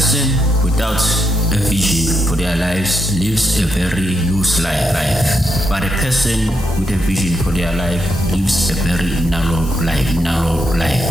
person without a vision for their lives lives a very loose life, life. But a person with a vision for their life lives a very narrow life, narrow life.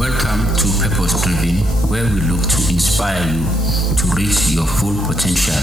Welcome to Purpose Driven, where we look to inspire you to reach your full potential,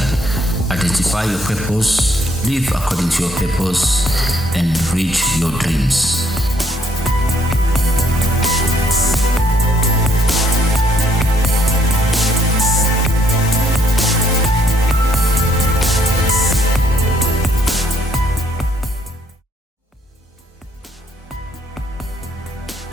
identify your purpose, live according to your purpose, and reach your dreams.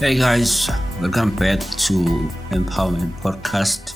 Hey guys, welcome back to Empowerment Podcast.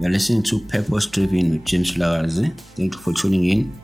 You're listening to Purpose Driven with James Vilakazi. Thank you for tuning in.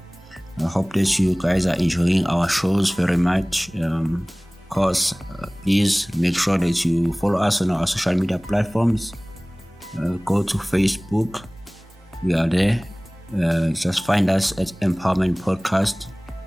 I hope that you guys are enjoying our shows very much. Um, of course, uh, please make sure that you follow us on our social media platforms. Uh, go to Facebook, we are there. Uh, just find us at Empowerment Podcast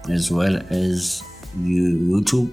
as well as you, YouTube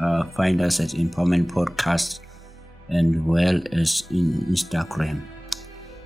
uh, find us at Empowerment Podcast and well as in Instagram.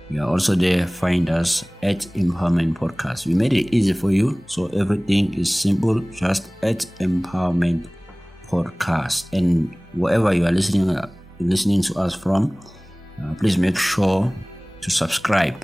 You are also there. Find us at Empowerment Podcast. We made it easy for you, so everything is simple. Just at Empowerment Podcast, and wherever you are listening uh, listening to us from, uh, please make sure to subscribe.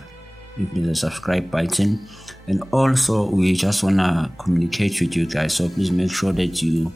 If there's a subscribe button, and also we just wanna communicate with you guys. So please make sure that you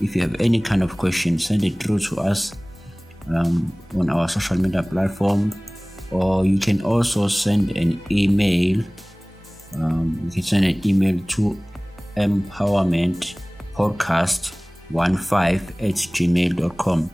if you have any kind of question, send it through to us um, on our social media platform, or you can also send an email. Um, you can send an email to empowerment empowermentpodcast15 at gmail.com.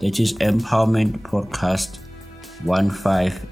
That is empowerment empowermentpodcast15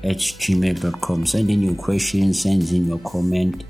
at gmail.com. Send in your questions, send in your comment,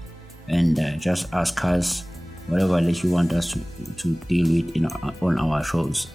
and uh, just ask us whatever that you want us to, to deal with in our, on our shows.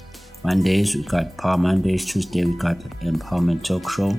Mondays we got Power Mondays, Tuesday we got Empowerment Talk Show,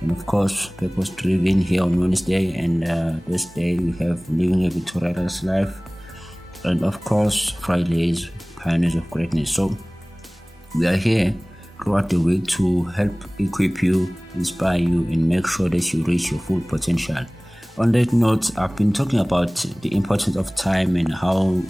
and of course Purpose Driven here on Wednesday, and uh, this day we have Living a Victorious Life, and of course Fridays Pioneers of Greatness. So we are here throughout the week to help equip you, inspire you, and make sure that you reach your full potential on that note, I've been talking about the importance of time and how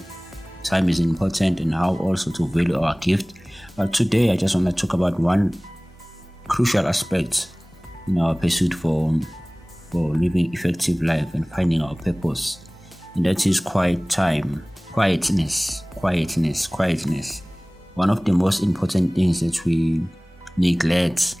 time is important and how also to value our gift. But today, I just want to talk about one crucial aspect in our pursuit for for living effective life and finding our purpose, and that is quiet time, quietness, quietness, quietness. One of the most important things that we neglect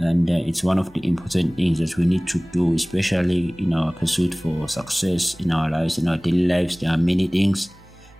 and uh, it's one of the important things that we need to do especially in our pursuit for success in our lives in our daily lives. There are many things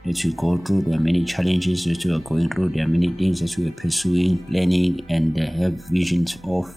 that we go through. There are many challenges that we are going through. There are many things that we are pursuing planning and uh, have visions of.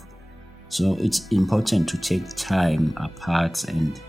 So it's important to take time apart and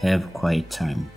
have quiet time.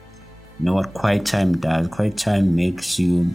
You know what quiet time does? Quiet time makes you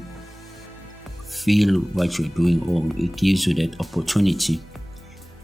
feel what you're doing or it gives you that opportunity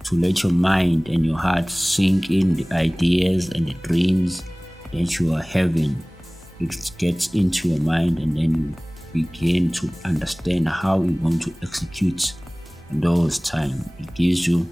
to let your mind and your heart sink in the ideas and the dreams that you are having. It gets into your mind and then you begin to understand how you want to execute those time. It gives you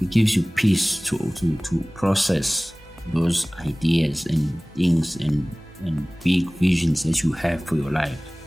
it gives you peace to, to, to process those ideas and things and, and big visions that you have for your life.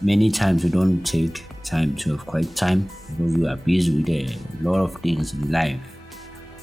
Many times we don't take time to have quiet time because we are busy with a lot of things in life.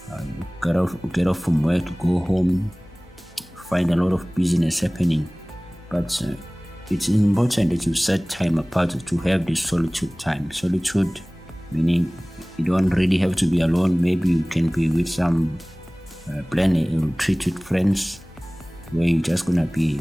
Uh, get off, get off from work, go home, find a lot of business happening. But uh, it's important that you set time apart to have this solitude time. Solitude meaning you don't really have to be alone. Maybe you can be with some uh, plan a retreat with friends where you're just gonna be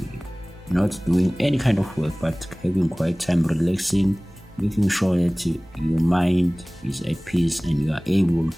not doing any kind of work but having quiet time, relaxing making sure that your mind is at peace and you are able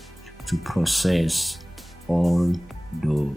to process all the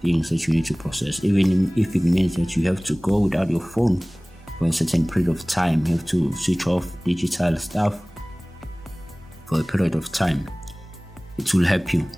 things that you need to process. Even if it means that you have to go without your phone for a certain period of time you have to switch off digital stuff for a period of time. It will help you.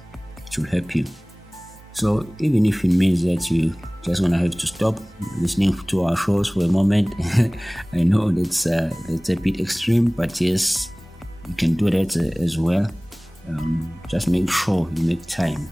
It will help you. So even if it means that you just gonna have to stop listening to our shows for a moment. I know that's uh, that's a bit extreme, but yes, you can do that uh, as well. um, just make sure you make time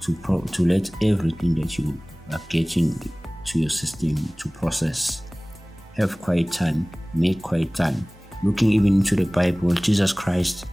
to pro- to let everything that you are getting to your system to process. Have quiet time, make quiet time. Looking even into the Bible, Jesus Christ,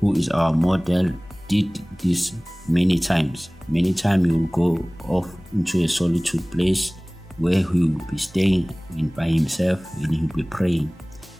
who is our model, did this many times. Many times he will go off into a solitude place where he will be staying in by himself and he will be praying.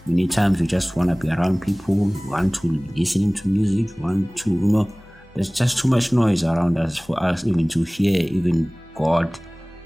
Many times we just want to be around people, want to listen to music, want to, you know, there's just too much noise around us for us even to hear even God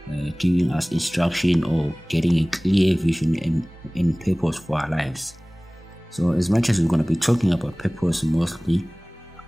uh, giving us instruction or getting a clear vision and, and purpose for our lives. So, as much as we're going to be talking about purpose mostly,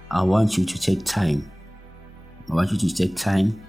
I want you to take time. I want you to take time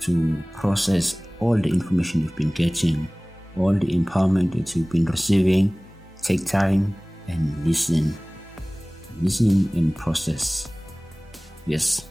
to process all the information you've been getting, all the empowerment that you've been receiving. Take time and listen. Listen and process. Yes.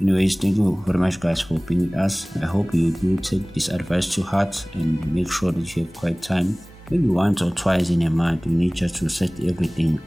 Anyways, thank you very much, guys, for being with us. I hope you do take this advice to heart and make sure that you have quiet time. Maybe once or twice in a month, you need just to set everything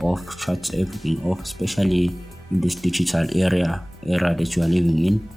off, shut everything off, especially in this digital area era that you are living in.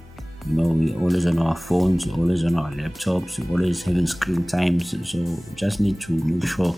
You know, we always on our phones, we're always on our laptops, we're always having screen times. So just need to make sure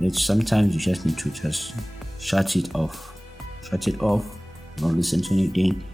that sometimes you just need to just shut it off. Shut it off, not listen to anything.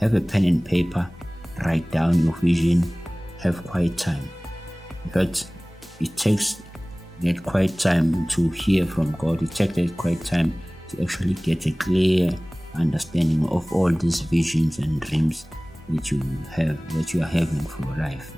Have a pen and paper, write down your vision, have quiet time. In fact, it takes that quiet time to hear from God. It takes that quiet time to actually get a clear understanding of all these visions and dreams which you have that you are having for life.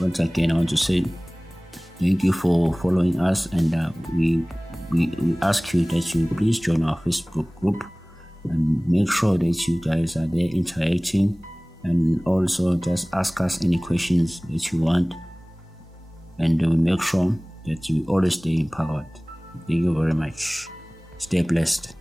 Once again, I want to say thank you for following us, and uh, we, we we ask you that you please join our Facebook group and make sure that you guys are there interacting, and also just ask us any questions that you want, and we make sure that you always stay empowered. Thank you very much. Stay blessed.